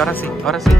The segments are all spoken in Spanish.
ahora sí, ahora sí.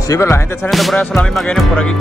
Sí, pero la gente está yendo por allá son la misma que vienen por aquí.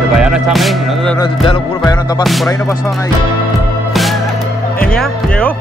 Que para allá no está Messi, no te te, te lo juro, para allá no está por ahí no pasaba nadie. Ella llegó.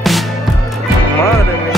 Madre mía.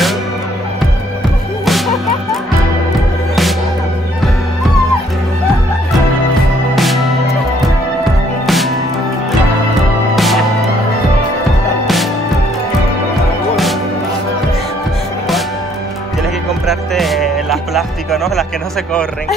Comprarte las plásticos, ¿no? Las que no se corren.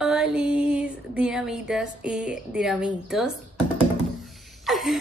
Olis, dinamitas y dinamitos.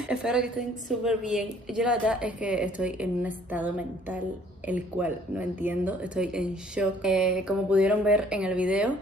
Espero que estén súper bien. Yo la verdad es que estoy en un estado mental el cual no entiendo. Estoy en shock. Eh, como pudieron ver en el video,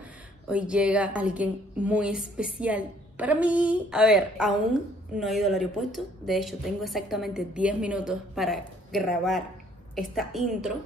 hoy llega alguien muy especial para mí. A ver, aún no he ido al aeropuerto. De hecho, tengo exactamente 10 minutos para grabar esta intro,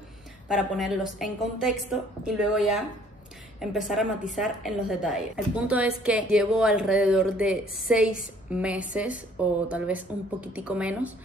para ponerlos en contexto y luego ya empezar a matizar en los detalles. El punto es que llevo alrededor de seis meses o tal vez un poquitico menos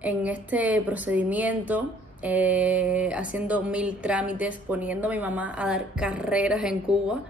en este procedimiento, eh, haciendo mil trámites, poniendo a mi mamá a dar carreras en Cuba.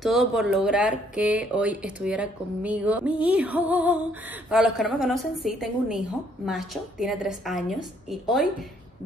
Todo por lograr que hoy estuviera conmigo mi hijo. Para los que no me conocen, sí, tengo un hijo, macho, tiene tres años y hoy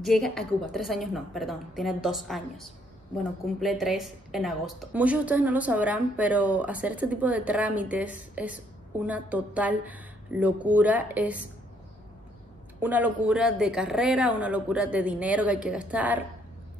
llega a Cuba. Tres años no, perdón, tiene dos años bueno, cumple tres en agosto. Muchos de ustedes no lo sabrán, pero hacer este tipo de trámites es una total locura, es una locura de carrera, una locura de dinero que hay que gastar,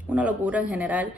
una locura en general.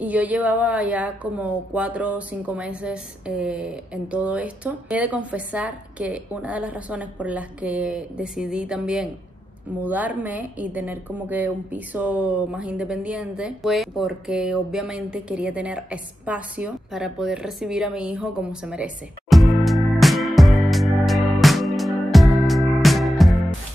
Y yo llevaba ya como cuatro o cinco meses eh, en todo esto. He de confesar que una de las razones por las que decidí también mudarme y tener como que un piso más independiente fue porque obviamente quería tener espacio para poder recibir a mi hijo como se merece.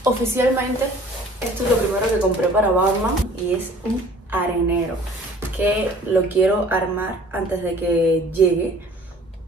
Oficialmente esto es lo primero que compré para Batman y es un arenero que lo quiero armar antes de que llegue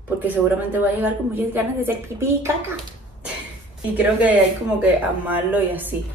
porque seguramente va a llegar con muchas ganas de hacer pipí y caca y creo que hay como que amarlo y así.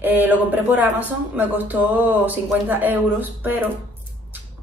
Eh, lo compré por Amazon, me costó 50 euros, pero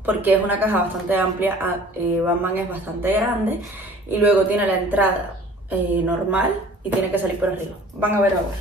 porque es una caja bastante amplia, ah, eh, Batman es bastante grande y luego tiene la entrada eh, normal y tiene que salir por arriba. Van a ver ahora.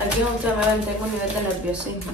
Aquí donde ustedes me tengo un nivel de nerviosismo.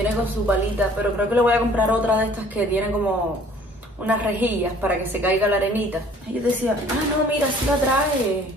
Viene con su palita, pero creo que le voy a comprar otra de estas que tiene como unas rejillas para que se caiga la arenita. Y yo decía, ah, no, mira, sí la trae.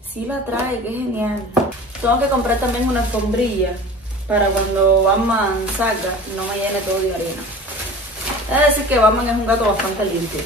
Sí la trae, qué genial. Tengo que comprar también una alfombrilla para cuando Batman saca no me llene todo de arena. Es decir que Batman es un gato bastante limpio.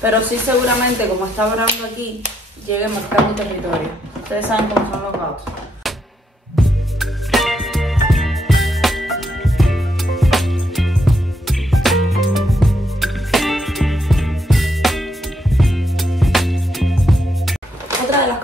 Pero sí seguramente, como está hablando aquí, llegue marcando territorio. Ustedes saben cómo son los gatos.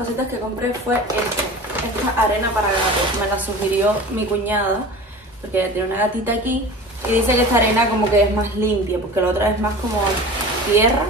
Cositas que compré fue esto, esta arena para gatos. Me la sugirió mi cuñada, porque tiene una gatita aquí, y dice que esta arena como que es más limpia, porque la otra es más como tierra,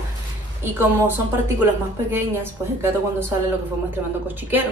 y como son partículas más pequeñas, pues el gato cuando sale lo que fue más tremendo cochiquero.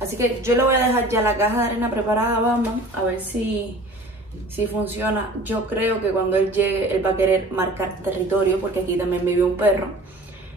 Así que yo le voy a dejar ya la caja de arena preparada, vamos, a ver si, si funciona. Yo creo que cuando él llegue, él va a querer marcar territorio, porque aquí también vive un perro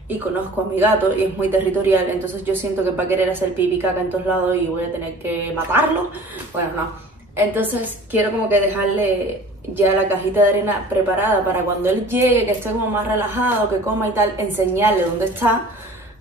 y conozco a mi gato y es muy territorial, entonces yo siento que va a querer hacer pipi caca en todos lados y voy a tener que matarlo. Bueno, no. Entonces quiero como que dejarle ya la cajita de arena preparada para cuando él llegue, que esté como más relajado, que coma y tal, enseñarle dónde está,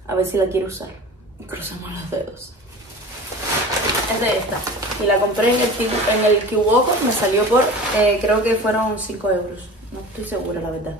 a ver si la quiere usar. Cruzamos los dedos. Es de esta. Y la compré en el, en el Kiwoko, me salió por, eh, creo que fueron 5 euros. No estoy segura, la verdad.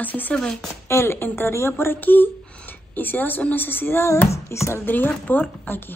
Así se ve. Él entraría por aquí, hiciera sus necesidades y saldría por aquí.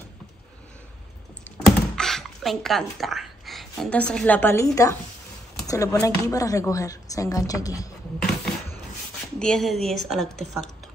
Ah, me encanta. Entonces la palita se le pone aquí para recoger. Se engancha aquí. 10 de 10 al artefacto.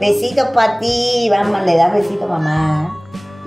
Besitos para ti, vamos, le das besito a mamá.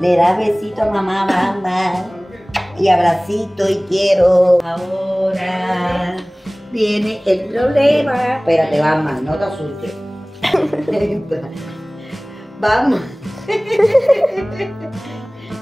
Le das besito a mamá, mamá. Y abracito y quiero. Ahora viene el problema. Espérate, vamos, no te asustes. vamos.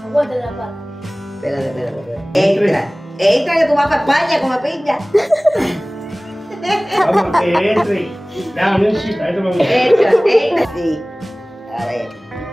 Aguanta la pata. Espérate, espérate, espérate. Entra. Entra que tú vas para España como pilla. Vamos, que entre. Dame un chip, mi Entra, entra. Sí. A ver,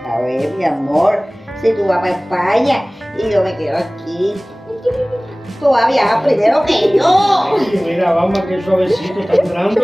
a ver, mi amor. Si tú vas para España y yo me quedo aquí. Tú vas a viajar primero que yo. Ay, mira, vamos, que suavecito está entrando.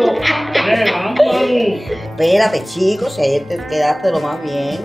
Vamos. Espérate, chicos, si ayer te quedaste lo más bien.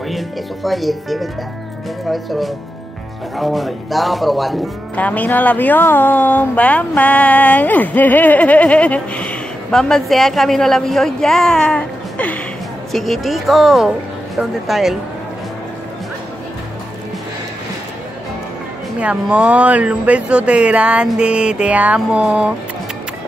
Oye, Eso fue ayer, sí, es verdad. Vamos a ver si lo sacamos de ahí. damos a probar. Camino al avión, Batman. Batman sea camino al avión ya. Chiquitico. ¿Dónde está él? Mi amor, un besote grande, te amo.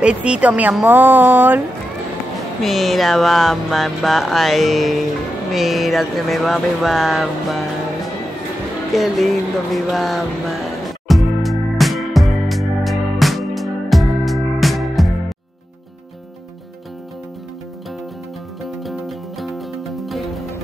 Besito, mi amor. Mira, Batman, va ahí. Mira, se me va mi Batman. Qué lindo mi Batman.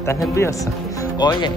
¿Estás nerviosa? Oye,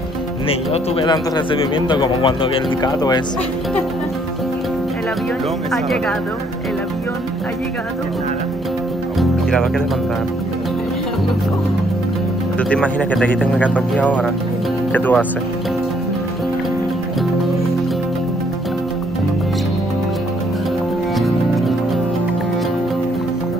ni yo tuve tanto recibimiento como cuando vi el gato ese. El avión ha llegado, el avión ha llegado. Y la que te mandaron. ¿Tú te imaginas que te quiten el gato aquí ahora? ¿Qué tú haces?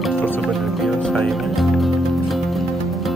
Estoy súper nerviosa ahí.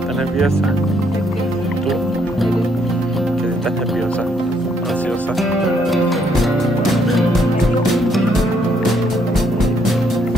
¿Estás nerviosa?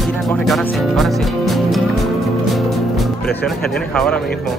Mira, corre, que ahora sí, ahora sí. Impresiones que tienes ahora mismo.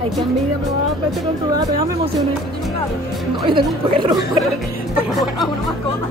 Ay, qué envidia me va a verte con tu gato. Ya me emocioné. ¿Tú tienes un gato? No, yo tengo un perro, pero, pero bueno, una mascota.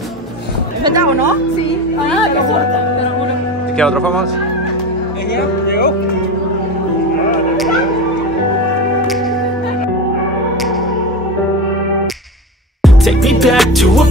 ¿Verdad o no? Sí. Ah, qué suerte. Pero bueno. ¿Qué otro famoso? Take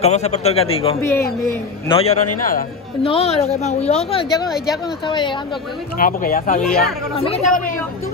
¿Cómo se portó el gatico? Bien, bien. ¿No lloró ni nada? No, lo que me huyó ya, cuando- ya cuando estaba llegando aquí. Ah, porque ya sabía. A mí que estaba que yo. ¿Tú?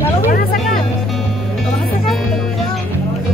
¿Ya lo van a sacar? ¿Lo van a sacar?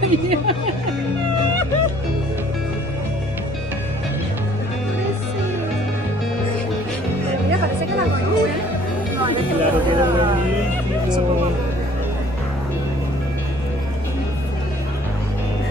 Ten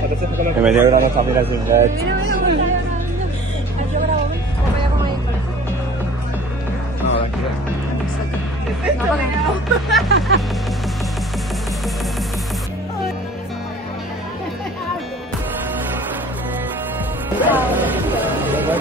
me dio una familia sin ver. No. No, porque no.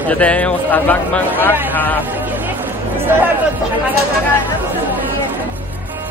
Ya tenemos a Batman acá.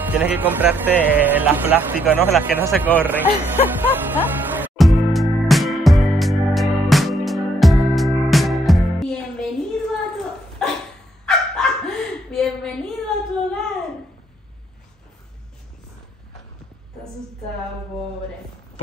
Tienes que comprarte las plásticos, ¿no? Las que no se corren.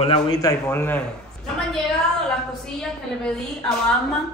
Ponle agüita y ponle. Ya me han llegado las cosillas que le pedí a Batman,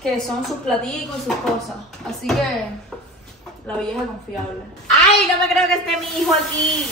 que son sus platicos y sus cosas. Así que la vieja es confiable. ¡Ay! No me creo que esté mi hijo aquí.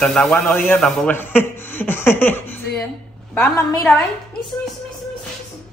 Tanta agua no diga tampoco. es- Sí, ¿eh? Batman, mira, ven. Misu, misu, misu, misu.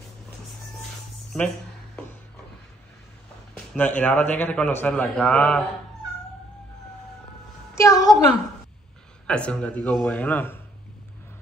Ven. No, él ahora tiene que reconocer la cara. boca. Ah, ese es un gatico bueno.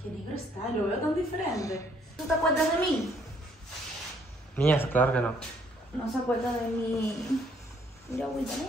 Qué negro está, lo veo tan diferente. ¿Tú te acuerdas de mí? Niña, claro que no. No se acuerda de mí. Mira, agüita, ¿no?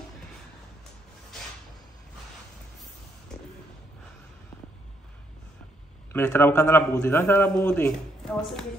Mira, estará buscando la puti. ¿Dónde está la puti? Voy a servir.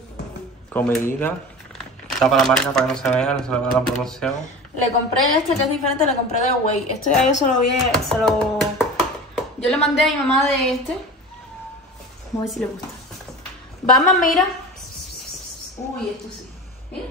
Comedita. Tapa la marca para que no se vea, no se le va a la promoción. Le compré este que es diferente, le compré de Away. Esto ya yo se lo vi, se lo... Yo le mandé a mi mamá de este. Vamos a ver si le gusta. Batman, mira. Uy, esto sí. Mira.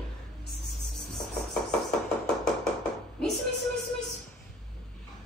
Misu, misu.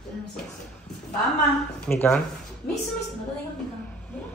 Déjame hacer así. Batman. Mican. Misu, misu. No te digas mi cama. Mira.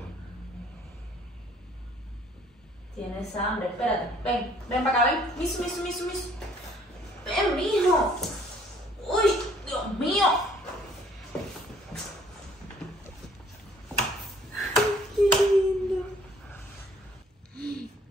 Tienes hambre. Espérate. Ven. Ven para acá. Ven. Misu, misu, misu, misu. Ven, mijo. Uy, Dios mío. Qué lindo.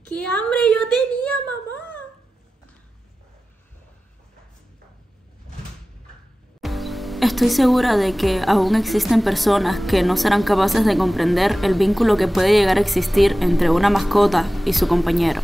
Qué hambre yo tenía, mamá. Estoy segura de que aún existen personas que no serán capaces de comprender el vínculo que puede llegar a existir entre una mascota y su compañero.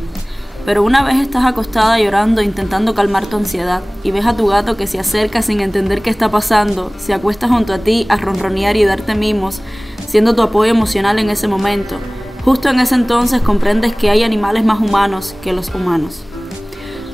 Pero una vez estás acostada llorando intentando calmar tu ansiedad y ves a tu gato que se acerca sin entender qué está pasando, se acuesta junto a ti a ronronear y darte mimos, siendo tu apoyo emocional en ese momento, justo en ese entonces comprendes que hay animales más humanos que los humanos.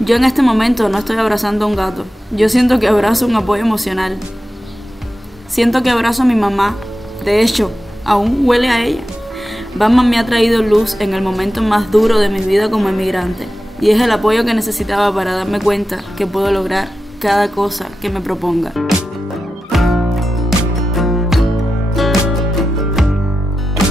Yo en este momento no estoy abrazando a un gato, yo siento que abrazo un apoyo emocional. Siento que abrazo a mi mamá, de hecho, aún huele a ella. Batman me ha traído luz en el momento más duro de mi vida como emigrante y es el apoyo que necesitaba para darme cuenta que puedo lograr cada cosa que me proponga.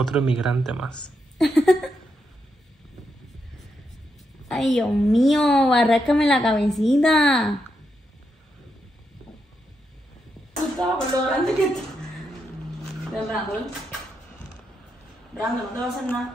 Otro inmigrante más. Ay, Dios mío, barrácame la cabecita. Asustado por lo grande que está. Ven, Brando, ven. Brando, no te va a hacer nada.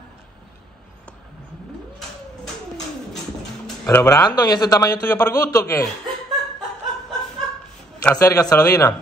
Pero Brandon, ¿y ese tamaño tuyo por gusto o qué? Acércate, Dina.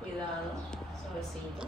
Cuidado, suavecito.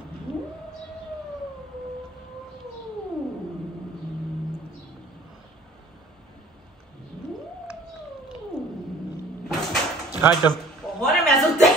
Ay, te- Cojones, me asusté.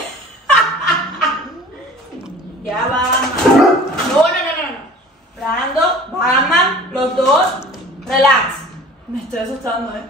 ya va. No, no, no, no, no. Brando, Batman, los dos, relax. Me estoy asustando, eh.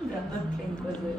Brando es penco, ese.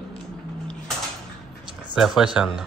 se fue echando.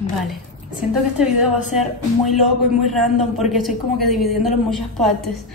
Vale. Siento que este video va a ser muy loco y muy random porque estoy como que dividiéndolo en muchas partes.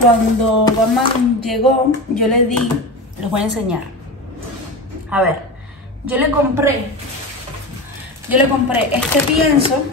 Cuando Batman llegó, yo le di, les voy a enseñar. A ver, yo le compré, yo le compré este pienso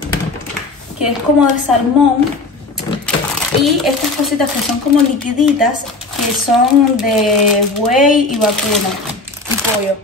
que es como de salmón y estas cositas que son como liquiditas que son de buey y vacuna y pollo.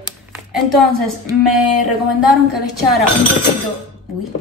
Entonces me recomendaron que le echara un poquito, uy,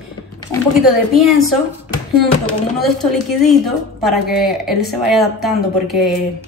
un poquito de pienso junto con uno de estos liquiditos para que él se vaya adaptando porque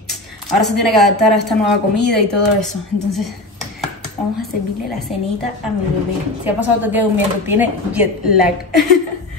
ahora se tiene que adaptar a esta nueva comida y todo eso. Entonces vamos a servirle la cenita a mi bebé. Se ha pasado todo el día durmiendo, tiene jet lag.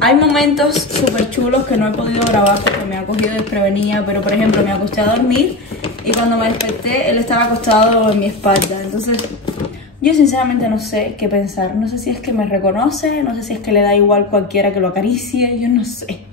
Hay momentos súper chulos que no he podido grabar porque me ha cogido desprevenida, pero por ejemplo me acosté a dormir y cuando me desperté él estaba acostado en mi espalda. Entonces yo sinceramente no sé qué pensar. No sé si es que me reconoce, no sé si es que le da igual cualquiera que lo acaricie, yo no sé.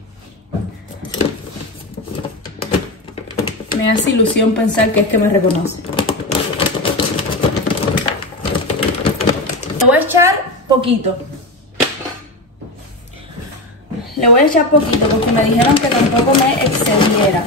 Me hace ilusión pensar que es que me reconoce. Le voy a echar poquito. Le voy a echar poquito porque me dijeron que tampoco me excediera.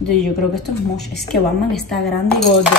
Yo, creo que esto es mucho. Es que Batman está grande y gordo.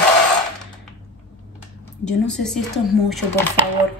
Yo no sé si esto es mucho, por favor.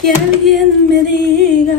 Que alguien me diga.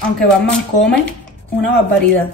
Aunque Batman come una barbaridad.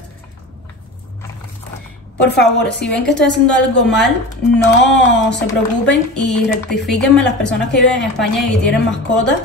Por favor, si ven que estoy haciendo algo mal, no se preocupen y rectifíquenme las personas que viven en España y tienen mascotas.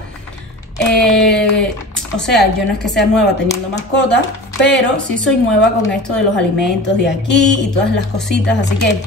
Eh, o sea, yo no es que sea nueva teniendo mascotas, pero sí soy nueva con esto de los alimentos de aquí y todas las cositas, así que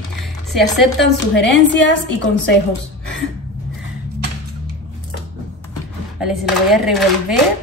se aceptan sugerencias y consejos. Vale, se lo voy a revolver.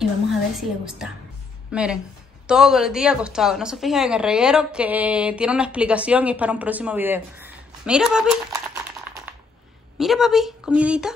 Y vamos a ver si le gusta. Miren, todo el día acostado. No se fijen en el reguero que tiene una explicación y es para un próximo video. Mira, papi. Mira, papi, comidita.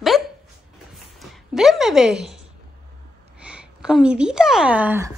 Ven. Ven, bebé. Comidita.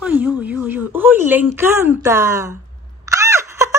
Uy, uy, uy, uy. Uy, le encanta.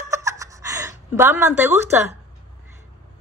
Batman, ¿te gusta?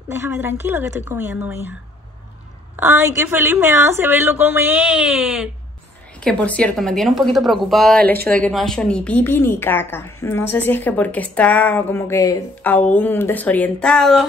Déjame tranquilo que estoy comiendo, mi hija. Ay, qué feliz me hace verlo comer. Que por cierto, me tiene un poquito preocupada el hecho de que no ha hecho ni pipi ni caca. No sé si es que porque está como que aún desorientado,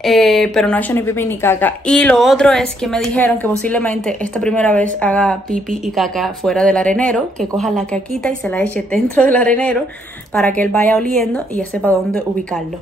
eh, pero no ha hecho ni pipi ni caca. Y lo otro es que me dijeron que posiblemente esta primera vez haga pipi y caca fuera del arenero, que coja la caquita y se la eche dentro del arenero para que él vaya oliendo y ya sepa dónde ubicarlo.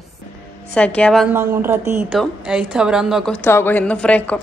Saqué a Batman un ratito, ahí está Brando acostado cogiendo fresco,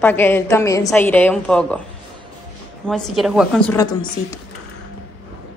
para que él también se airee un poco. Vamos a ver si quiere jugar con su ratoncito.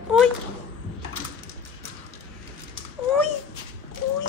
Uy. Uy. Uy.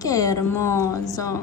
Qué hermoso.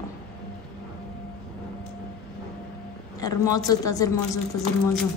Hermoso, estás hermoso, estás hermoso.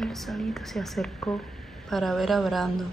Él solito se acercó para ver a Brando.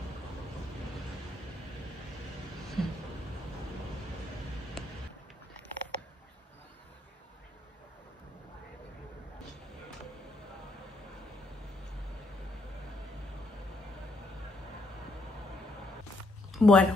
Bueno,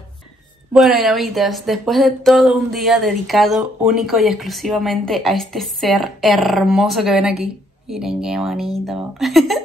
bueno, dinamitas, después de todo un día dedicado único y exclusivamente a este ser hermoso que ven aquí, miren qué bonito,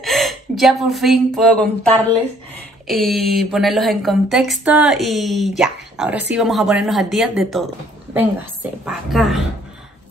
ya por fin puedo contarles y ponerlos en contexto y ya, ahora sí vamos a ponernos al día de todo. Véngase para acá,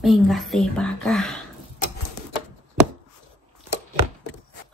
véngase para acá.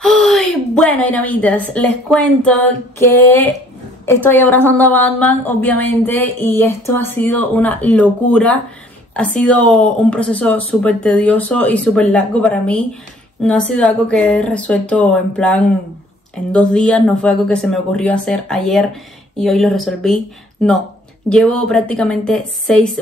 Ay, bueno, dinamitas, les cuento que estoy abrazando a Batman, obviamente, y esto ha sido una locura. Ha sido un proceso súper tedioso y súper largo para mí. No ha sido algo que he resuelto en plan en dos días, no fue algo que se me ocurrió hacer ayer y hoy lo resolví. No, llevo prácticamente seis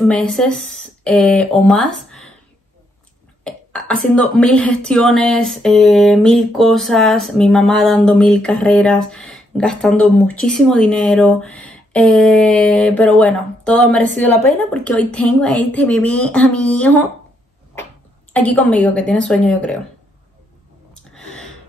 meses eh, o más haciendo mil gestiones, eh, mil cosas, mi mamá dando mil carreras, gastando muchísimo dinero. Eh, pero bueno, todo ha merecido la pena porque hoy tengo a este bebé, a mi hijo, aquí conmigo, que tiene sueño yo creo.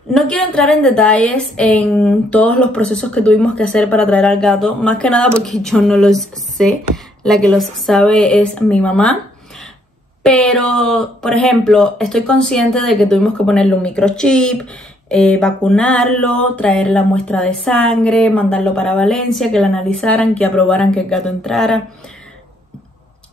No quiero entrar en detalles en todos los procesos que tuvimos que hacer para traer al gato, más que nada porque yo no los sé, la que los sabe es mi mamá. Pero, por ejemplo, estoy consciente de que tuvimos que ponerle un microchip, eh, vacunarlo, traer la muestra de sangre, mandarlo para Valencia, que la analizaran, que aprobaran que el gato entrara,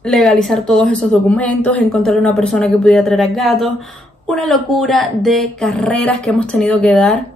legalizar todos esos documentos, encontrar una persona que pudiera traer al gato. Una locura de carreras que hemos tenido que dar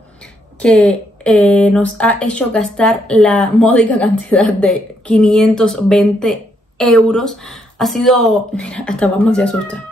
que eh, nos ha hecho gastar la módica cantidad de 520 euros. Ha sido... Mira, hasta vamos se asusta.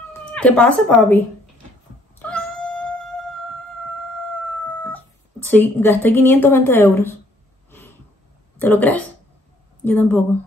¿Qué pasa, papi? Sí, gasté 520 euros. ¿Te lo crees? Yo tampoco.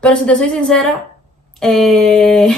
Pero si te soy sincera, eh,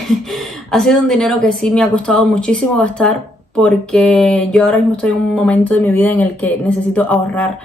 ha sido un dinero que sí me ha costado muchísimo gastar porque yo ahora mismo estoy en un momento de mi vida en el que necesito ahorrar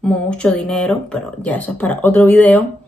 mucho dinero, pero ya eso es para otro video.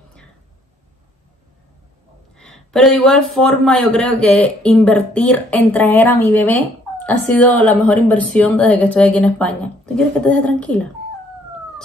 Pero de igual forma yo creo que invertir en traer a mi bebé ha sido la mejor inversión desde que estoy aquí en España. ¿Tú quieres que te deje tranquila?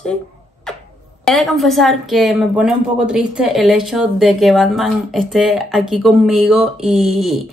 Sí. He de confesar que me pone un poco triste el hecho de que Batman esté aquí conmigo y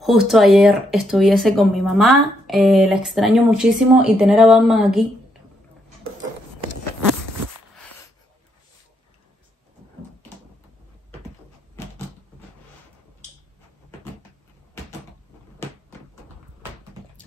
justo ayer estuviese con mi mamá. Eh, la extraño muchísimo y tener a Batman aquí.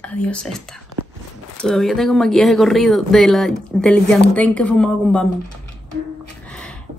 Adiós esta. Todavía tengo maquillaje corrido de la, del llantén que he fumado con Batman.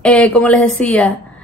Eh, como les decía,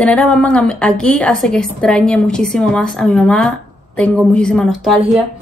tener a Batman aquí hace que extrañe muchísimo más a mi mamá. Tengo muchísima nostalgia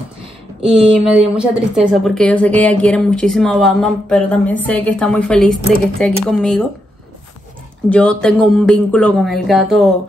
y me dio mucha tristeza porque yo sé que ella quiere muchísimo a Batman, pero también sé que está muy feliz de que esté aquí conmigo. Yo tengo un vínculo con el gato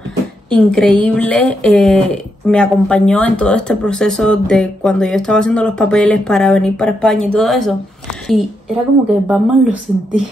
increíble. eh, me acompañó en todo este proceso de cuando yo estaba haciendo los papeles para venir para España y todo eso. Y era como que Batman lo sentía.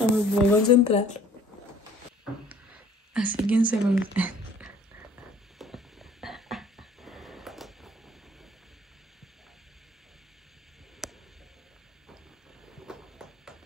No me puedo concentrar. Así que se me...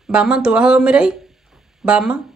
Batman, ¿tú vas a dormir ahí? Batman.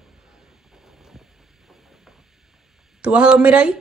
¿Tú vas a dormir ahí?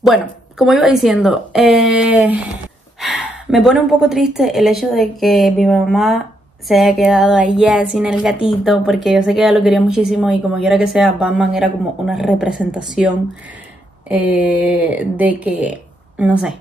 Bueno, como iba diciendo, eh, me pone un poco triste el hecho de que mi mamá se haya quedado allá sin el gatito, porque yo sé que ella lo quería muchísimo y como quiera que sea, Batman era como una representación eh, de que, no sé,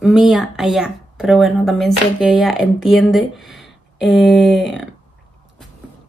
mía allá. Pero bueno, también sé que ella entiende eh,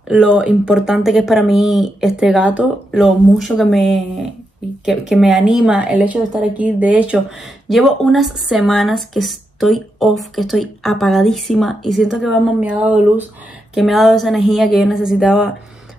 lo importante que es para mí este gato, lo mucho que me, que, que me anima el hecho de estar aquí. De hecho, llevo unas semanas que estoy off, que estoy apagadísima y siento que Batman me ha dado luz, que me ha dado esa energía que yo necesitaba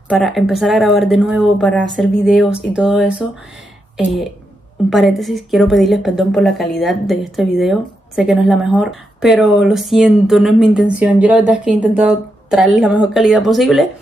para empezar a grabar de nuevo, para hacer videos y todo eso. Eh, un paréntesis, quiero pedirles perdón por la calidad de este video. Sé que no es la mejor, pero lo siento, no es mi intención. Yo la verdad es que he intentado traerles la mejor calidad posible,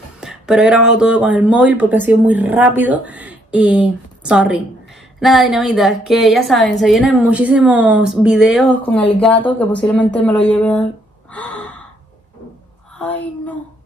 pero he grabado todo con el móvil porque ha sido muy rápido y sorry. Nada, dinamita, es que ya saben, se vienen muchísimos videos con el gato que posiblemente me lo lleve a... Ay, no.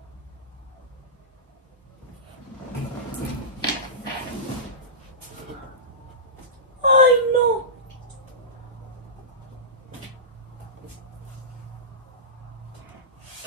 Ay, no.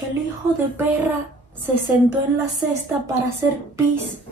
El hijo de perra se sentó en la cesta para hacer pis.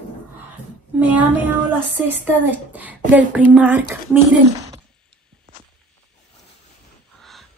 Me ha meado la cesta de- del Primark. Miren.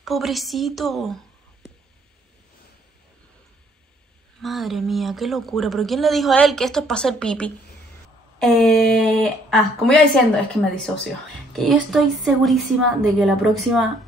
Pobrecito. Madre mía, qué locura. ¿Pero quién le dijo a él que esto es para hacer pipi? Eh, ah, como iba diciendo, es que me disocio. Que yo estoy segurísima de que la próxima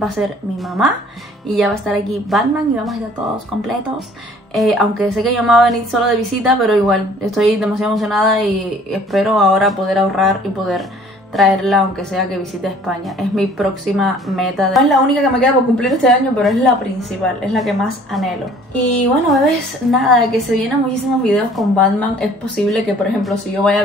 va a ser mi mamá y ya va a estar aquí Batman y vamos a estar todos completos. Eh, aunque sé que yo me va a venir solo de visita, pero igual estoy demasiado emocionada y espero ahora poder ahorrar y poder traerla aunque sea que visite España. Es mi próxima meta. No es la única que me queda por cumplir este año, pero es la principal, es la que más anhelo. Y bueno, bebés, nada, que se vienen muchísimos videos con Batman. Es posible que, por ejemplo, si yo vaya a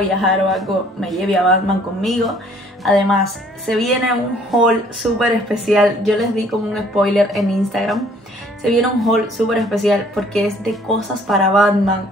viajar o algo, me lleve a Batman conmigo. Además, se viene un haul súper especial. Yo les di como un spoiler en Instagram. Se viene un haul súper especial porque es de cosas para Batman.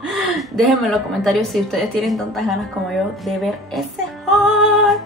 Déjenme en los comentarios si ustedes tienen tantas ganas como yo de ver ese haul.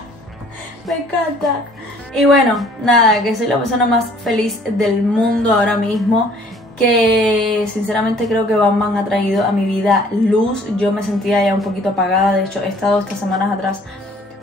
Me encanta. Y bueno, nada, que soy la persona más feliz del mundo ahora mismo. Que sinceramente creo que Batman ha traído a mi vida luz. Yo me sentía ya un poquito apagada. De hecho, he estado estas semanas atrás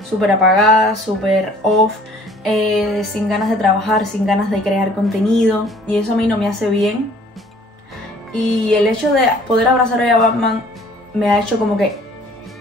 súper apagada, súper off, eh, sin ganas de trabajar, sin ganas de crear contenido. Y eso a mí no me hace bien. Y el hecho de poder abrazar a Batman me ha hecho como que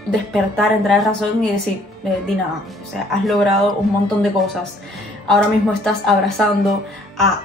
despertar, entrar en razón y decir, eh, Dina, o sea, has logrado un montón de cosas. Ahora mismo estás abrazando a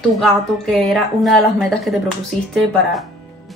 tu gato, que era una de las metas que te propusiste para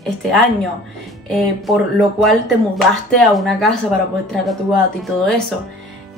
este año, eh, por lo cual te mudaste a una casa para poder traer a tu gato y todo eso.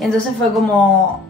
Entonces fue como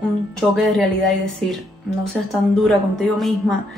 un choque de realidad y decir, no seas tan dura contigo misma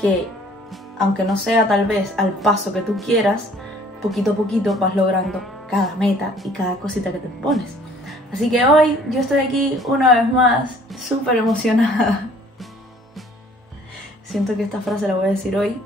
que aunque no sea tal vez al paso que tú quieras, poquito a poquito vas logrando cada meta y cada cosita que te pones. Así que hoy yo estoy aquí una vez más, súper emocionada. Siento que esta frase la voy a decir hoy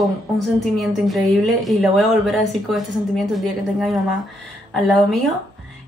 con un sentimiento increíble y lo voy a volver a decir con este sentimiento el día que tenga a mi mamá al lado mío.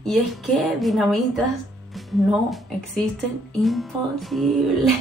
Y es que dinamitas no existen imposibles.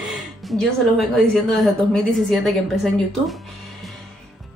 Yo se los vengo diciendo desde 2017 que empecé en YouTube.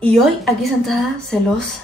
Y hoy aquí sentada se los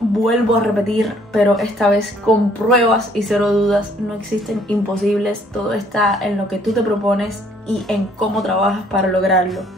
vuelvo a repetir, pero esta vez con pruebas y cero dudas. No existen imposibles. Todo está en lo que tú te propones y en cómo trabajas para lograrlo.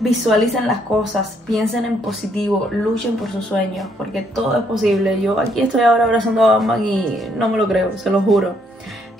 Visualicen las cosas, piensen en positivo, luchen por sus sueños, porque todo es posible. Yo aquí estoy ahora abrazando a Batman y no me lo creo, se lo juro.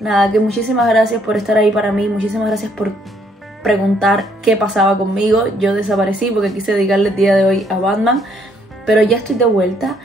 Nada, que muchísimas gracias por estar ahí para mí, muchísimas gracias por preguntar qué pasaba conmigo. Yo desaparecí porque quise dedicarle el día de hoy a Batman, pero ya estoy de vuelta.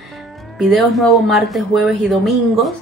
Videos nuevos martes, jueves y domingos.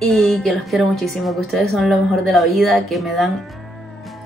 Y que los quiero muchísimo, que ustedes son lo mejor de la vida, que me dan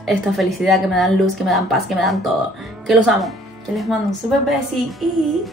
esta felicidad, que me dan luz, que me dan paz, que me dan todo. Que los amo. Que les mando un super besi y...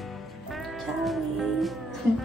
Chao.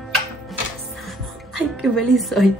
Ay, qué feliz soy.